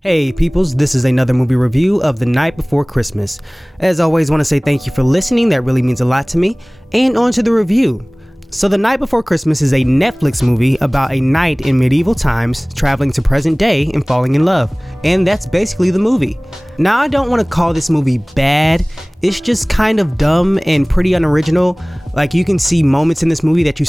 Hey peoples, this is another movie review of The Knight Before Christmas. As always, want to say thank you for listening, that really means a lot to me. And on to the review. So, The Knight Before Christmas is a Netflix movie about a knight in medieval times traveling to present day and falling in love. And that's basically the movie. Now, I don't want to call this movie bad, it's just kind of dumb and pretty unoriginal. Like, you can see moments in this movie that you've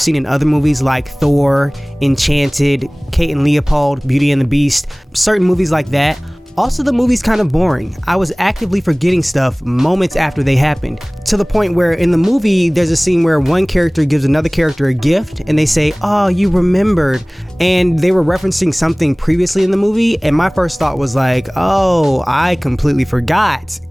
seen in other movies like Thor, Enchanted, Kate and Leopold, Beauty and the Beast, certain movies like that. Also, the movie's kind of boring. I was actively forgetting stuff moments after they happened, to the point where in the movie, there's a scene where one character gives another character a gift and they say, Oh, you remembered. And they were referencing something previously in the movie. And my first thought was like, Oh, I completely forgot.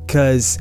Because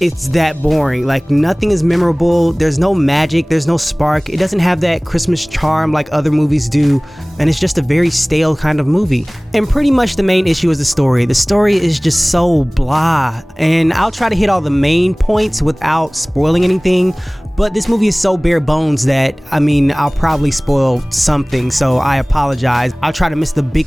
it's that boring. Like nothing is memorable. There's no magic. There's no spark. It doesn't have that Christmas charm like other movies do. And it's just a very stale kind of movie. And pretty much the main issue is the story. The story is just so blah. And I'll try to hit all the main points without spoiling anything. But this movie is so bare bones that, I mean, I'll probably spoil something. So I apologize. I'll try to miss the big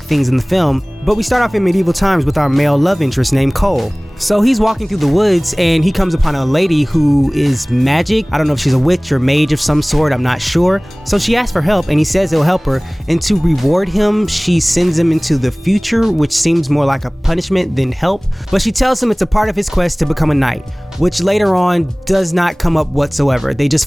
things in the film. But we start off in medieval times with our male love interest named Cole. So he's walking through the woods and he comes upon a lady who is magic. I don't know if she's a witch or mage of some sort, I'm not sure. So she asks for help and he says he'll help her. And to reward him, she sends him into the future, which seems more like a punishment than help. But she tells him it's a part of his quest to become a knight, which later on does not come up whatsoever. They just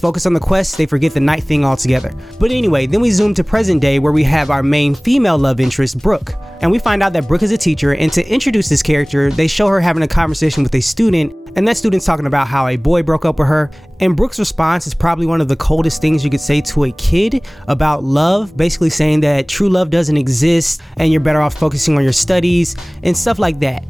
focus on the quest, they forget the knight thing altogether. But anyway, then we zoom to present day where we have our main female love interest, Brooke. And we find out that Brooke is a teacher, and to introduce this character, they show her having a conversation with a student, and that student's talking about how a boy broke up with her. And Brooke's response is probably one of the coldest things you could say to a kid about love, basically saying that true love doesn't exist and you're better off focusing on your studies and stuff like that.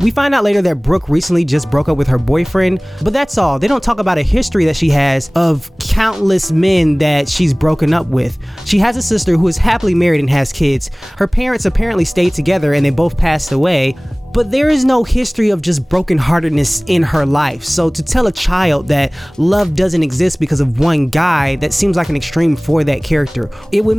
We find out later that Brooke recently just broke up with her boyfriend, but that's all. They don't talk about a history that she has of countless men that she's broken up with. She has a sister who is happily married and has kids. Her parents apparently stayed together and they both passed away, but there is no history of just brokenheartedness in her life. So to tell a child that love doesn't exist because of one guy, that seems like an extreme for that character. It would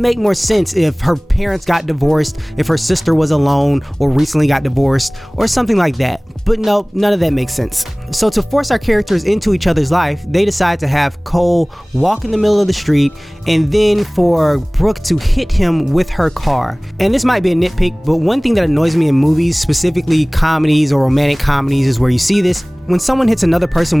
make more sense if her parents got divorced, if her sister was alone or recently got divorced, or something like that. But no, none of that makes sense. So to force our characters into each other's life, they decide to have Cole walk in the middle of the street and then for Brooke to hit him with her car. And this might be a nitpick, but one thing that annoys me in movies, specifically comedies or romantic comedies is where you see this when someone hits another person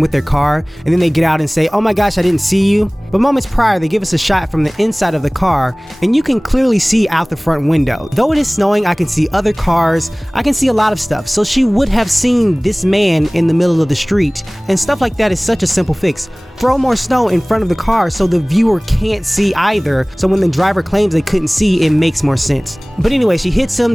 with their car and then they get out and say, Oh my gosh, I didn't see you. But moments prior, they give us a shot from the inside of the car and you can clearly see out the front window. Though it is snowing, I can see other cars, I can see a lot of stuff. So she would have seen this man in the middle of the street. And stuff like that is such a simple fix. Throw more snow in front of the car so the viewer can't see either. So when the driver claims they couldn't see, it makes more sense. But anyway, she hits him,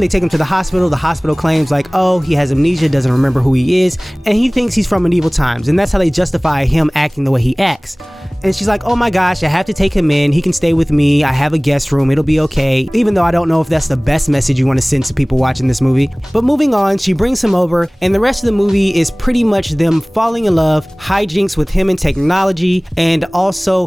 they take him to the hospital. The hospital claims, like, oh, he has amnesia, doesn't remember who he is, and he thinks he's from medieval times. And that's how they justify him acting the way he acts. And she's like, oh my gosh, I have to take him in. He can stay with me. I have a guest room. It'll be okay. Even though I don't know if that's the best message you want to send to people watching this movie. But moving on, she brings him over, and the rest of the movie is pretty much them falling in love, hijinks with him and technology, and also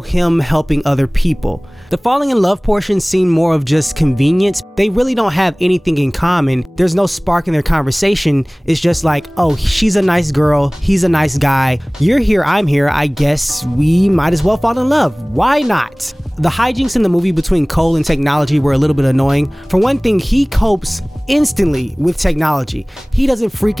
him helping other people. The falling in love portion seem more of just convenience. They really don't have anything in common. There's no spark in their conversation. It's just like, oh, she's a nice girl, he's a nice guy. You're here, I'm here. I guess we might as well fall in love. Why not? The hijinks in the movie between Cole and technology were a little bit annoying. For one thing, he copes instantly with technology. He doesn't freak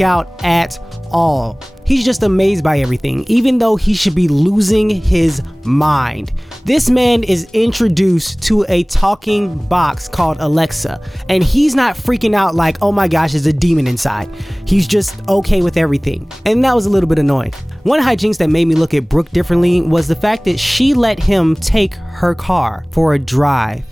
out at all. He's just amazed by everything, even though he should be losing his mind. This man is introduced to a talking box called Alexa, and he's not freaking out like, oh my gosh, there's a demon inside. He's just okay with everything. And that was a little bit annoying. One hijinks that made me look at Brooke differently was the fact that she let him take her car for a drive.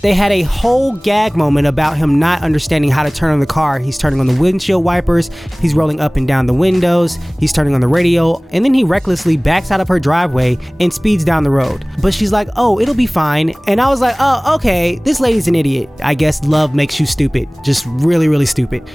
They had a whole gag moment about him not understanding how to turn on the car. He's turning on the windshield wipers, he's rolling up and down the windows, he's turning on the radio, and then he recklessly backs out of her driveway and speeds down the road. But she's like, oh, it'll be fine. And I was like, oh, okay, this lady's an idiot. I guess love makes you stupid. Just really, really stupid.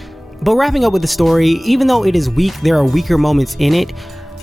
But wrapping up with the story, even though it is weak, there are weaker moments in it.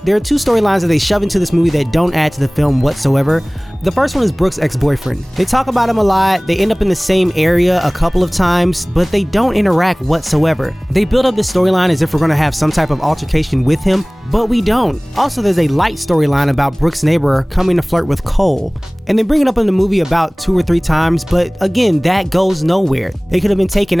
There are two storylines that they shove into this movie that don't add to the film whatsoever. The first one is Brooke's ex boyfriend. They talk about him a lot, they end up in the same area a couple of times, but they don't interact whatsoever. They build up this storyline as if we're gonna have some type of altercation with him, but we don't. Also, there's a light storyline about Brooke's neighbor coming to flirt with Cole. And they bring it up in the movie about two or three times, but again, that goes nowhere. They could have been taken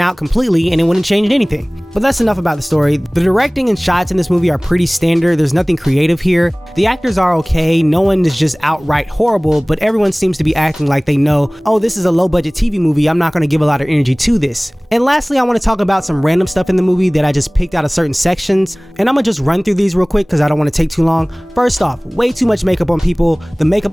out completely and it wouldn't change anything. But that's enough about the story. The directing and shots in this movie are pretty standard, there's nothing creative here. The actors are okay, no one is just outright horrible, but everyone seems to be acting like they know, oh, this is a low budget TV movie, I'm not gonna give a lot of energy to this. And lastly, I wanna talk about some random stuff in the movie that I just picked out of certain sections, and I'm gonna just run through these real quick because I don't wanna take too long. First off, way too much makeup on people. The makeup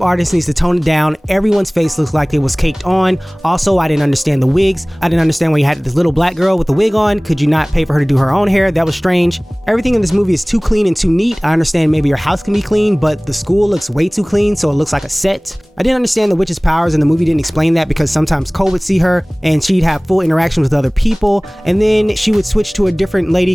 artist needs to tone it down. Everyone's face looks like it was caked on. Also, I didn't understand the wigs. I didn't understand why you had this little black girl with a wig on. Could you not pay for her to do her own hair? That was strange. Everything in this movie is too clean and too neat. I understand maybe your house can be clean, but the school looks way too clean, so it looks like a set. I didn't understand the witch's powers, and the movie didn't explain that because sometimes Cole would see her and she'd have full interaction with other people, and then she would switch to a different lady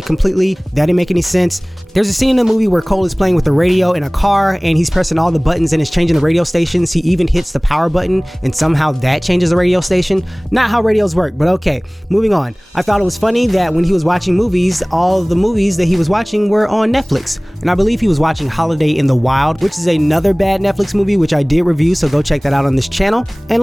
completely. That didn't make any sense. There's a scene in the movie where Cole is playing with the radio in a car and he's pressing all the buttons and is changing the radio stations. He even hits the power button and somehow that changes the radio station. Not how radios work, but okay. Moving on. I thought it was funny that when he was watching movies, all the movies that he was watching were on Netflix. And I believe he was watching Holiday in the Wild, which is another bad Netflix movie, which I did review, so go check that out on this channel. And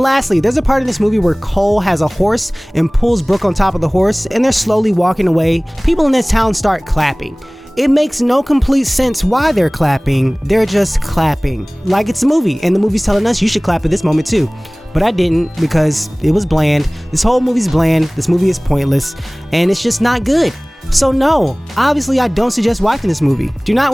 lastly, there's a part in this movie where Cole has a horse and pulls Brooke on top of the horse, and they're slowly walking away. People in this town start clapping. It makes no complete sense why they're clapping. They're just clapping. Like it's a movie, and the movie's telling us you should clap at this moment too. But I didn't because it was bland. This whole movie's bland. This movie is pointless, and it's just not good. So, no, obviously, I don't suggest watching this movie. Do not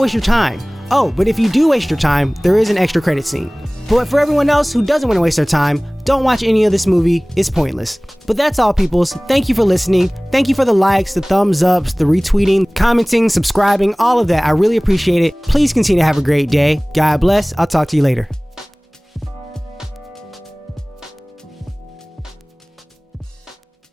waste your time. Oh, but if you do waste your time, there is an extra credit scene. But for everyone else who doesn't want to waste their time, don't watch any of this movie. It's pointless. But that's all, peoples. Thank you for listening. Thank you for the likes, the thumbs ups, the retweeting, commenting, subscribing, all of that. I really appreciate it. Please continue to have a great day. God bless. I'll talk to you later.